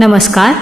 नमस्कार.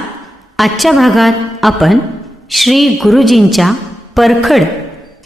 आजच्या भागात आपण श्री गुरुजींच्या परखड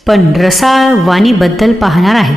पण रसाळ वाणीबद्दल पाहणार आहे.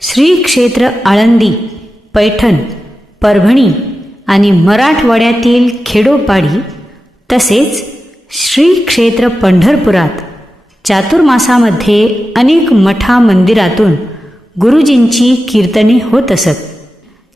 श्री क्षेत्र आळंदी पैठण परभणी आणि मराठवाड्यातील खेडोपाडी तसेच श्री क्षेत्र पंढरपुरात चातुर्मासामध्ये अनेक मठा मंदिरातून गुरुजींची कीर्तने होत असत.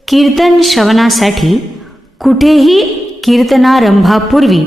कीर्तन श्रवणासाठी कुठेही कीर्तनारंभापूर्वी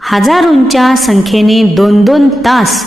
हजारोंच्या संख्येने दोन दोन तास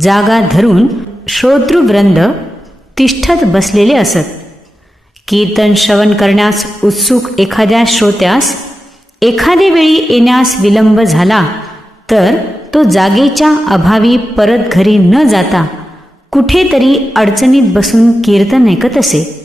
जागा धरून श्रोतृवृंद तिष्ठत बसलेले असत. कीर्तन श्रवण करण्यास उत्सुक एखाद्या श्रोत्यास एखादे वेळी येण्यास विलंब झाला तर तो जागेच्या अभावी परत घरी न जाता कुठेतरी अडचणीत बसून कीर्तन ऐकत असे.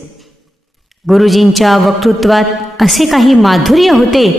गुरुजींच्या वक्तृत्वात असे काही माधुर्य होते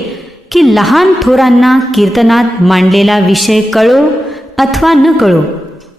की लहान थोरांना कीर्तनात मांडलेला विषय कळो अथवा न कळो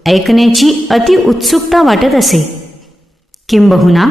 ऐकण्याची अति उत्सुकता वाटत असे. किंबहुना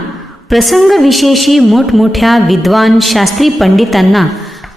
प्रसंगविशेषी मोठमोठ्या विद्वान शास्त्री पंडितांना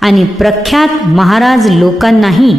आणि प्रख्यात महाराज लोकांनाही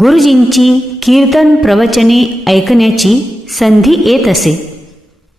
गुरुजींची कीर्तन प्रवचने ऐकण्याची संधी येत असे.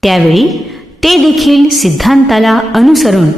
त्यावेळी ते देखील सिद्धांताला अनुसरून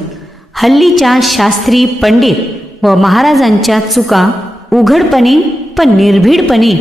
हल्लीच्या शास्त्री पंडित व महाराजांच्या चुका उघडपणे पण निर्भीडपणे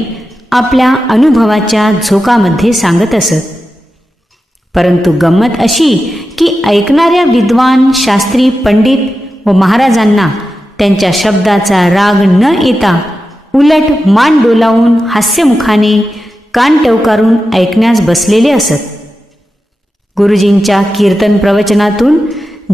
आपल्या अनुभवाच्या झोकामध्ये सांगत असत. परंतु गंमत अशी की ऐकणाऱ्या विद्वान शास्त्री पंडित व महाराजांना त्यांच्या शब्दाचा राग न येता उलट मान डोलावून हास्यमुखाने कान टवकारून ऐकण्यास बसलेले असत. गुरुजींच्या कीर्तन प्रवचनातून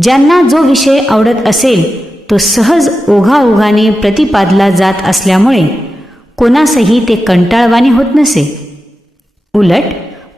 ज्यांना जो विषय आवडत असेल तो सहज ओघाओघाने प्रतिपादला जात असल्यामुळे कोणासही ते कंटाळवाने होत नसे. उलट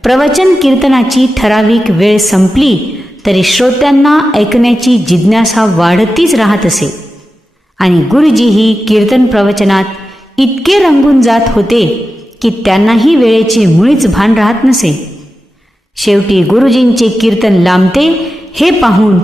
प्रवचन कीर्तनाची ठराविक वेळ संपली तरी श्रोत्यांना ऐकण्याची जिज्ञासा वाढतीच राहत असे. आणि गुरुजीही कीर्तन प्रवचनात इतके रंगून जात होते की त्यांनाही वेळेचे मुळीच भान राहत नसे. शेवटी गुरुजींचे कीर्तन लांबते हे पाहून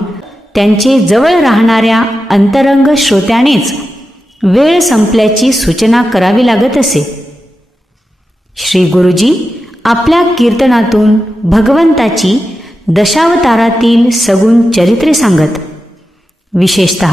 त्यांचे जवळ राहणाऱ्या अंतरंग श्रोत्यानेच वेळ संपल्याची सूचना करावी लागत असे. श्री गुरुजी आपल्या कीर्तनातून भगवंताची दशावतारातील सगुण चरित्रे सांगत. विशेषत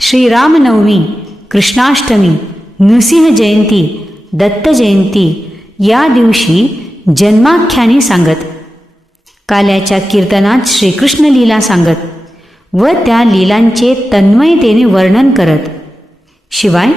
श्रीरामनवमी कृष्णाष्टमी नृसिंह जयंती दत्त जयंती या दिवशी जन्माख्याने सांगत. काल्याच्या कीर्तनात श्रीकृष्ण लीला सांगत व त्या लीलांचे तन्मयतेने वर्णन करत. शिवाय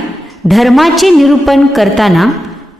धर्माचे निरूपण करताना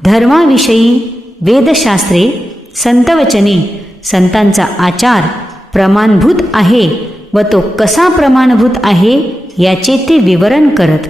धर्माविषयी वेदशास्त्रे संतवचने संतांचा आचार प्रमाणभूत आहे व तो कसा प्रमाणभूत आहे याचे ते विवरण करत.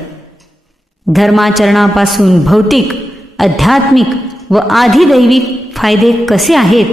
धर्माचरणापासून भौतिक आध्यात्मिक व आधिदैविक फायदे कसे आहेत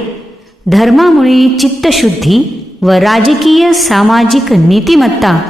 धर्मामुळे चित्तशुद्धी व राजकीय सामाजिक नीतिमत्ता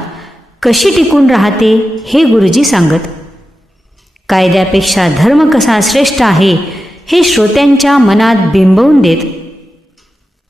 कशी टिकून राहते हे गुरुजी सांगत कायद्यापेक्षा धर्म कसा श्रेष्ठ आहे हे श्रोत्यांच्या मनात बिंबवून देत.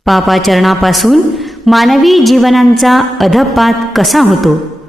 पापाचरणापासून मानवी जीवनांचा अधपात कसा होतो?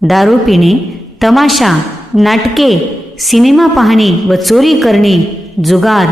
दारू पिणे तमाशा नाटके सिनेमा पाहणे व चोरी करणे जुगार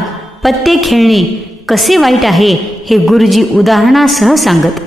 पत्ते खेळणे कसे वाईट आहे हे गुरुजी उदाहरणासह सांगत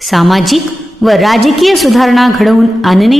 सामाजिक व राजकीय सुधारणा घडवून आणणे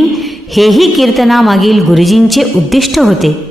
हेही कीर्तनामागील गुरुजींचे उद्दिष्ट होते.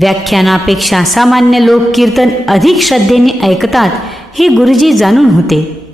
व्याख्यानापेक्षा सामान्य लोक कीर्तन अधिक श्रद्धेने ऐकतात हे गुरुजी जाणून होते.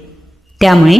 त्यामुळे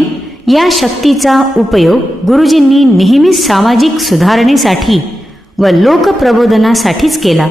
या शक्तीचा उपयोग गुरुजींनी नेहमीच सामाजिक सुधारणेसाठी व लोकप्रबोधनासाठीच केला.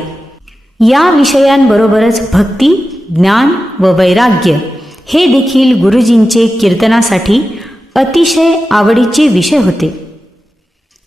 या विषयांबरोबरच भक्ती ज्ञान व वैराग्य हे देखील गुरुजींचे कीर्तनासाठी अतिशय आवडीचे विषय होते.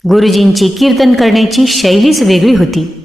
गुरुजींची कीर्तन करण्याची शैलीच वेगळी होती.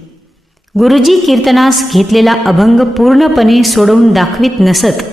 गुरुजी कीर्तनास घेतलेला अभंग पूर्णपणे सोडवून दाखवित नसत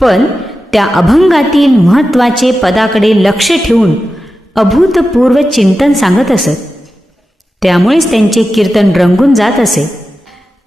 पण त्या अभंगातील महत्त्वाचे पदाकडे लक्ष ठेवून अभूतपूर्व चिंतन सांगत असत. त्यामुळेच त्यांचे कीर्तन रंगून जात असे.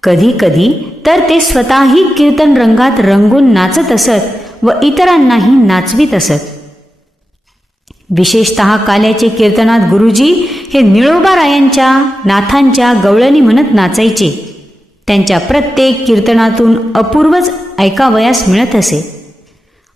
कधी कधी तर ते स्वतःही कीर्तन रंगात रंगून नाचत असत व इतरांनाही नाचवीत असत. विशेषत काल्याचे कीर्तनात गुरुजी हे निळोबारायांच्या नाथांच्या गवळणी म्हणत नाचायचे. त्यांच्या प्रत्येक कीर्तनातून अपूर्वच ऐकावयास मिळत असे.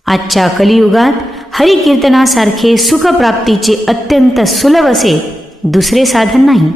आजच्या कलियुगात हरिकीर्तनासारखे सुखप्राप्तीचे अत्यंत सुलभ असे दुसरे साधन नाही.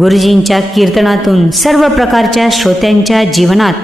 गुरुजींच्या कीर्तनातून सर्व प्रकारच्या श्रोत्यांच्या जीवनात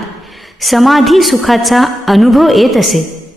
समाधी सुखाचा अनुभव येत असे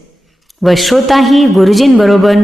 व श्रोताही गुरुजींबरोबर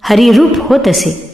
हरिरूप होत असे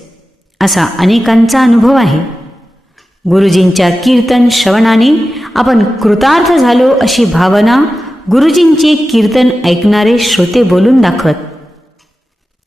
असा अनेकांचा अनुभव आहे. गुरुजींच्या कीर्तन श्रवणाने आपण कृतार्थ झालो अशी भावना गुरुजींचे कीर्तन ऐकणारे श्रोते बोलून दाखवत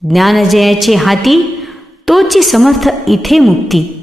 ज्ञानजयाचे हाती तोची समर्थ इथे मुक्ती.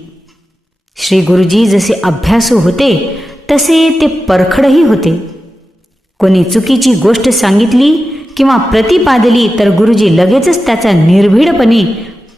श्री गुरुजी जसे अभ्यासू होते तसे ते परखडही होते. कोणी चुकीची गोष्ट सांगितली किंवा प्रतिपादली तर गुरुजी लगेचच त्याचा निर्भीडपणे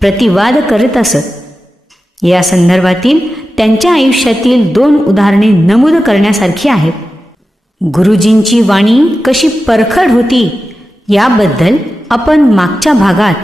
प्रतिवाद करत असत. या संदर्भातील त्यांच्या आयुष्यातील दोन उदाहरणे नमूद करण्यासारखी आहेत. गुरुजींची वाणी कशी परखड होती याबद्दल आपण मागच्या भागात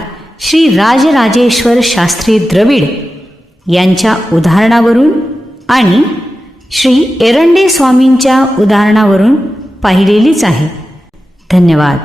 श्री राजराजेश्वर शास्त्री द्रविड यांच्या उदाहरणावरून आणि श्री एरंडे स्वामींच्या उदाहरणावरून पाहिलेलीच आहे. धन्यवाद.